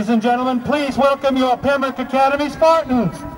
Ladies and gentlemen, please welcome your Pembroke Academy Spartans.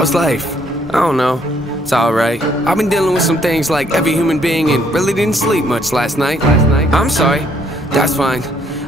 How's life? I don't know. It's alright. I've been dealing with some things like every human being and really didn't sleep much last night. I'm sorry. That's fine.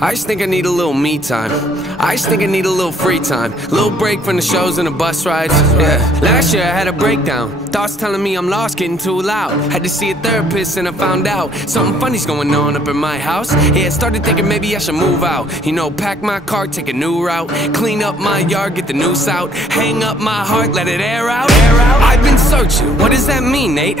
I just think I need a little me time. I just think I need a little free time. Little break from the shows and the bus rides. Yeah. Last year I had a breakdown. Thoughts telling me I'm lost, getting too loud. Had to see a therapist and I found out something funny's going on up in my house. Yeah, started thinking maybe I should move out. You know, pack my car, take a new route. Clean up my yard, get the noose out. Hang up my heart, let it air out. Air out. I've been searching. What does that mean, Nate?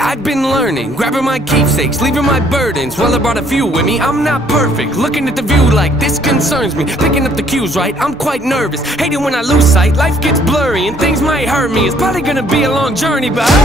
I've been learning. Grabbing my keepsakes, leaving my burdens. Well, I brought a few with me. I'm not perfect. Looking at the view like this concerns me. Picking up the cues right. I'm quite nervous. Hate it when I lose sight. Life gets blurry and things might hurt me. It's probably gonna be a long journey, but hey,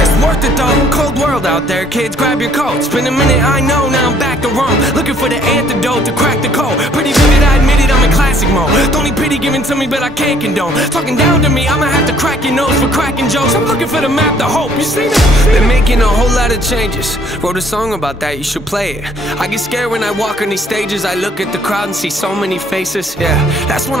it's worth it though. Cold world out there, kids. Grab your coats. Been a minute, I know. Now I'm back to Rome. Looking for the antidote to crack the code. Pretty vivid, I admit it. I'm in classic mode. Don't need pity given to me, but I can't condone. Talking down to me, I'ma have to crack your nose for cracking jokes. I'm looking for the map, the hope. You see that? Been making a whole lot of changes. Wrote a song about that. You should play it. I get scared when I walk on these stages. I look at the crowd and see so many faces. Yeah, that's when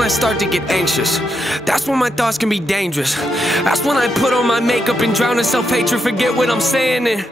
I start to get anxious. That's when my thoughts can be dangerous. That's when I put on my makeup and drown in self hatred. Forget what I'm saying and.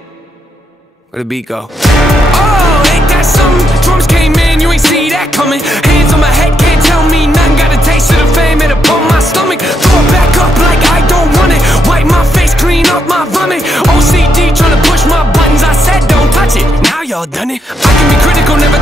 Where the beat go? Oh, ain't that something? Drums came in, you ain't see that coming. Hands on my head, can't tell me nothing. Got a taste of the fame, it upon my stomach. Throw it back up like I don't want it. Wipe my face, clean up my vomit. OCD trying to push my buttons. I said don't touch it. Now y'all done it. I can be critical, never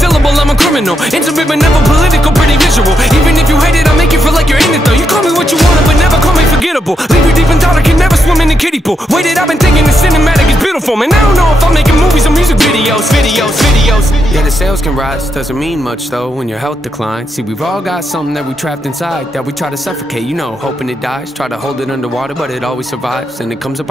syllable, I'm a criminal. Intimate but never political, pretty visual. Even if you hate it, I'll make you feel like you're in it though. You call me what you want, but never call me forgettable. Leave you deep in thought, I can never swim in the kiddie pool. Waited, I've been thinking the cinematic is beautiful, man. I don't know if I'm making movies or music videos, videos, videos. Yeah, the sales can rise, doesn't mean much though when your health declines. See, we've all got something that we trapped inside that we try to suffocate, you know, hoping it dies. Try to hold it underwater, but it always survives. And it comes up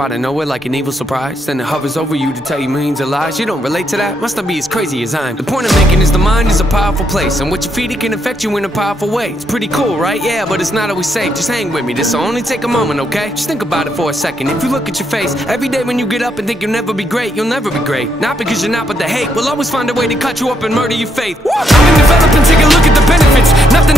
out of nowhere like an evil surprise. Then it hovers over you to tell you millions of lies. You don't relate to that? Must not be as crazy as I'm. The point I'm making is the mind is a powerful place, and what you feed it can affect you in a powerful way. It's pretty cool, right? Yeah, but it's not always safe. Just hang with me, this'll only take a moment, okay? Just think about it for a second. If you look at your face, every day when you get up and think you'll never be great, you'll never be great. Not because you're not, but the hate will always find a way to cut you up and murder your faith. I've been developing, take a look at the benefits. Nothing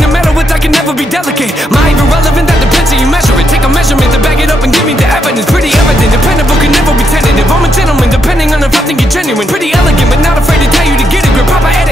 to meddle with, I can never be delicate. My even relevant, that depends how you measure it. Take a measurement to back it up and give me the evidence. Pretty evident, dependable, can never be tentative. I'm a gentleman, depending on if I think you're genuine. Pretty elegant, but not afraid to tell you to get a grip.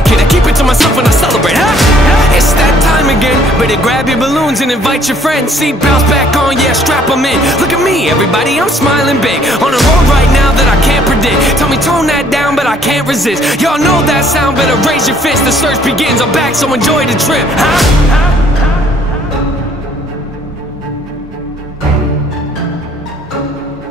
Proper etiquette, I keep it to myself when I celebrate, huh? It's that time again. Better grab your balloons and invite your friends. Seatbelts back on, yeah, strap them in. Look at me, everybody, I'm smiling big. On a road right now that I can't predict. Tell me tone that down, but I can't resist. Y'all know that sound, better raise your fist. The search begins, I'm back, so enjoy the trip, huh?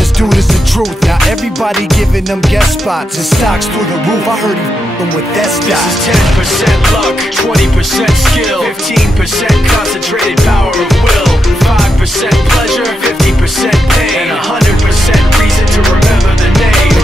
is the truth. Now everybody giving them guest spots and stocks through the roof. I heard he f***ing with that This is 10% luck, 20% skill, 15% concentrated power of will, 5% pleasure, 50% pain, and 100% reason to remember the name.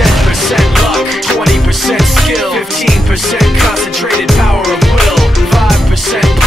This is 10% luck, 20% skill, 15% concentrated power of will, 5%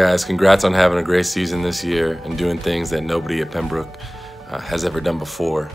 guys, congrats on having a great season this year and doing things that nobody at Pembroke uh, has ever done before.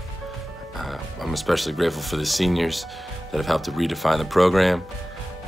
Uh, I'm especially grateful for the seniors that have helped to redefine the program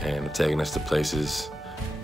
and have taken us to places,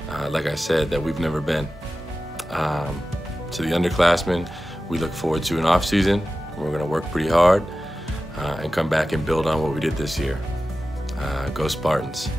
uh, like I said, that we've never been. Um, to the underclassmen, we look forward to an off season. We're going to work pretty hard uh, and come back and build on what we did this year. Uh, go Spartans.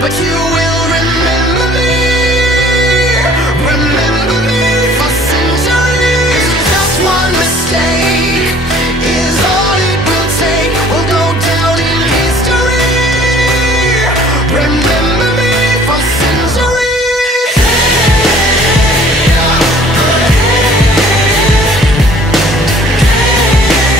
But you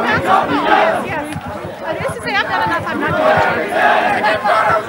we come together. This is after enough. I'm not To get better,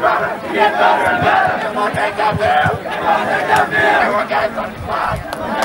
to get better better. If I I to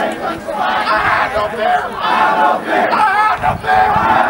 I no fear, I no fear, I no fear, I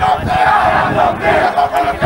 no fear, I no fear, I no fear.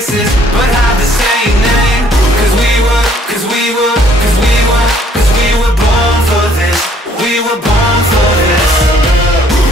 Places, but have the same name. Cause we were, cause we were, cause we were, cause we were born for this. We were born for this.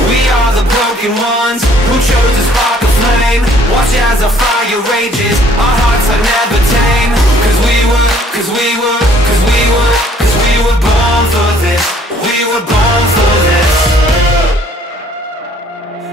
We are the broken ones who chose to spark a flame. Watch as our fire rages, our hearts are never tame. Cause we were, cause we were, cause we were, cause we were born for this. We were born for this.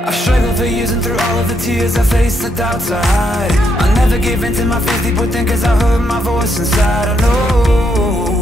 I've struggled for years and through all of the tears I faced the doubts I hide Gave in to my fears deep within cause I heard my voice inside I know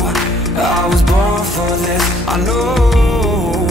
I was born for this. I know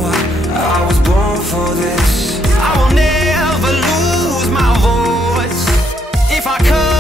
I was born for this. I will never lose my voice. If I cut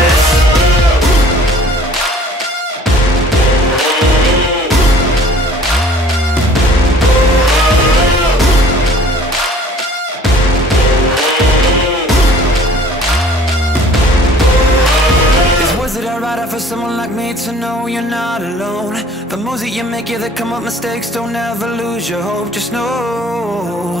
someone like me to know you're not alone The moves that you make, yeah, they come with mistakes. Don't ever lose your hope, just know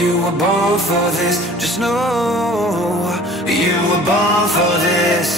You were born for this, just know You were born for this.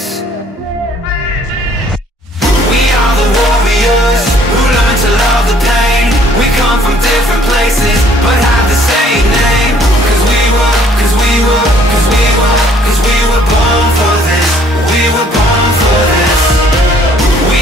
We are the warriors Who learn to love the pain. We come from different places But have the same name. Cause we were, cause we were, cause we were Cause we were born for this. We were born for this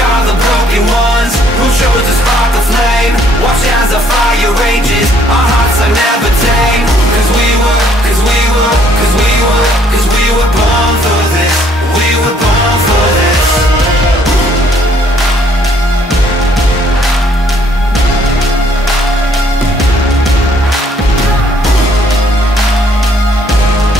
are the broken